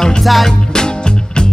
so tight.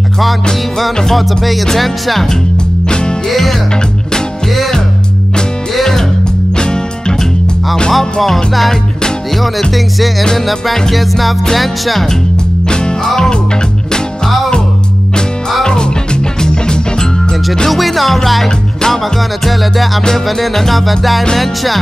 I can't even afford to pay attention. Yeah, yeah, yeah. I'm up all night. The only thing sitting in the bank is enough tension. Oh, oh, oh. And you're doing alright. How am I gonna tell her that I'm living in another dimension?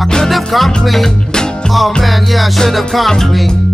I could have come clean. Oh man, yeah, I should have come clean.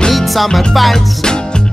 Need some advice.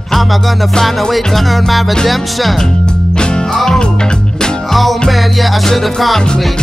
How am I gonna find a way to earn my redemption? Oh, oh man, yeah, I should have come clean.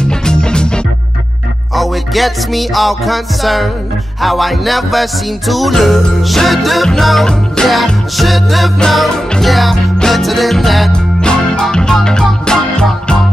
Oh, it gets me all concerned how I never seem to learn. Should have known, yeah, should have known, yeah, better than that.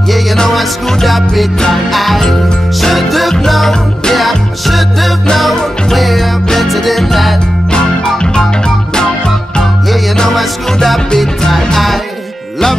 Yeah, you know I screwed up big time. I should have known, yeah, should have known,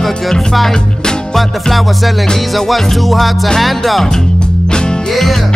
a good fight, but the flower selling geezer was too hard to handle. Yeah,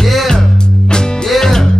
yeah, yeah.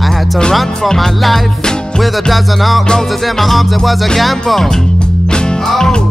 I had to run for my life with a dozen hot roses in my arms. It was a gamble. Oh,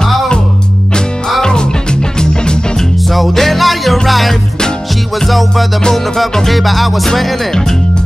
oh, oh. So then I arrived. She was over the moon with her bouquet, but I was sweating it.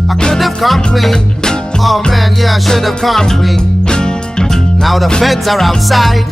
I could have come clean. Oh man, yeah, I should have come clean. Now the feds are outside,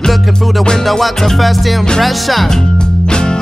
looking through the window. What's a first impression?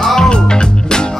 Oh,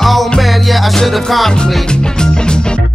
oh man, yeah, I should have come clean.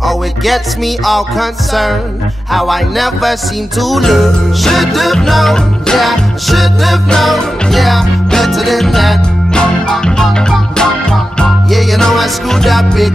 Oh, it gets me all concerned how I never seem to learn. Should have known, yeah, should have known, yeah, better than that. Yeah, you know I screwed up big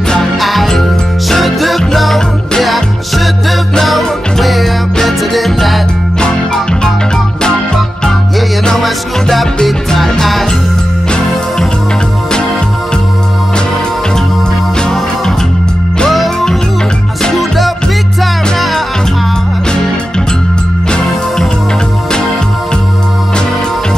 up big time. I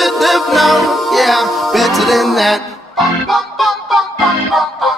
should have known. Yeah, better than that.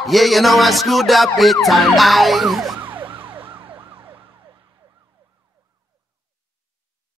Yeah, you know I screwed up big time. I